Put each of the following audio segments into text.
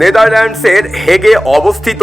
নেদারল্যান্ডসের হেগে অবস্থিত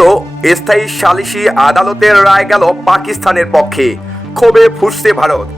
স্থায়ী সালিসি আদালতের রায় গেল পাকিস্তানের পক্ষে। ক্ষোভে ফুসছে ভারত।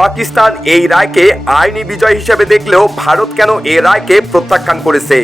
পাকিস্তান এই রায়কে আইনি বিজয় হিসেবে দেখলেও ভারত কেন এই রায়কে প্রত্যাখ্যান করেছে?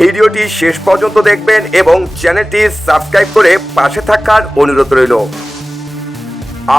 ভিডিওটি শেষ পর্যন্ত দেখবেন এবং চ্যানেলটি সাবস্ক্রাইব করে পাশে থাকার অনুরোধ রইল।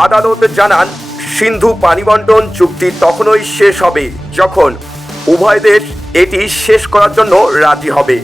আদালত জানান, সিন্ধু পানি বন্টন চুক্তি তখনই শেষ হবে যখন উভয় দেশ এটি শেষ করার জন্য রাজি হবে।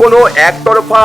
কোনো একতরফা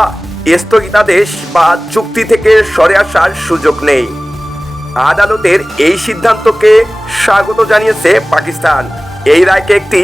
স্থগিতাদেশ বা চুক্তি থেকে সরে আসার সুযোগ নেই। আদালতের এই সিদ্ধান্তকে স্বাগত জানিয়েছে পাকিস্তান। এই রায়কে একটি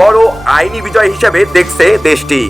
বড় আইনি বিজয় হিসেবে দেখছে দেশটি।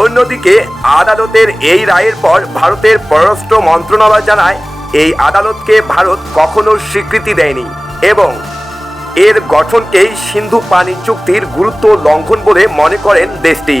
অন্যদিকে, আদালতের এই রায়ের পর ভারতের পররাষ্ট্র মন্ত্রণালয় জানায়, এই আদালতকে ভারত কখনো স্বীকৃতি দেয়নি এবং এর গঠনকেই সিন্ধু পানি চুক্তির গুরুত্ব লঙ্ঘন বলে মনে করেন দেশটি।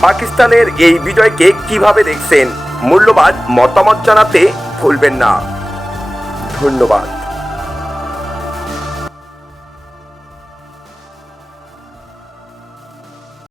পাকিস্তানের এই বিজয়কে কীভাবে দেখছেন? মূল্যবান মতামত জানাতে ভুলবেন না। ধন্যবাদ।